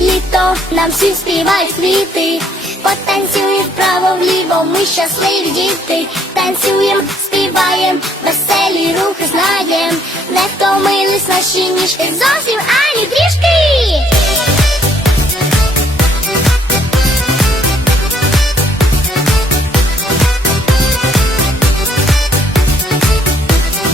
літо, нам всі співають квіти. Потанцюємо вправо вліво, ми щасливі діти. Танцюєм, співаєм, веселі рухи знаєм. Не втомились наші ніжки зовсім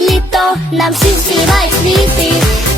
літо, нам всім співають світи,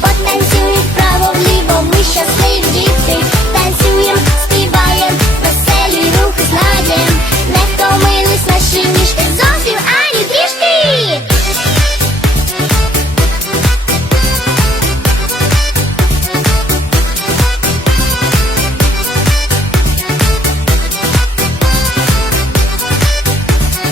потанцюють вправо-вліво, ми щасливі діти.